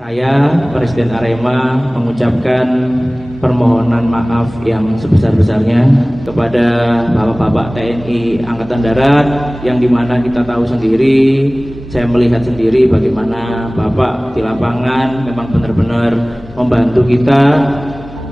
Saya, Presiden Arema, mengucapkan permohonan maaf yang sebesar-besarnya kepada Bapak-Bapak TNI Angkatan Darat yang di mana kita tahu sendiri, saya melihat sendiri bagaimana Bapak di lapangan memang benar-benar membantu kita,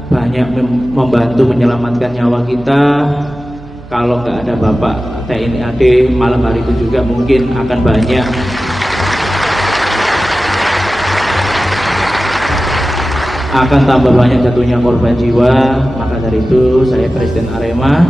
banyak membantu menyelamatkan nyawa kita. Kalau nggak ada Bapak TNI AD malam hari itu juga mungkin akan banyak akan tambah banyak jatuhnya korban jiwa maka dari itu saya Presiden Arema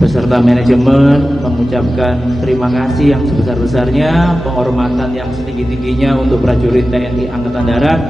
beserta manajemen mengucapkan terima kasih yang sebesar-besarnya penghormatan yang setinggi-tingginya untuk prajurit TNI Angkatan Darat.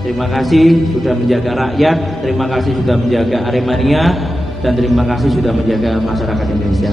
Terima kasih sudah menjaga rakyat terima kasih sudah menjaga Aremania dan terima kasih sudah menjaga masyarakat Indonesia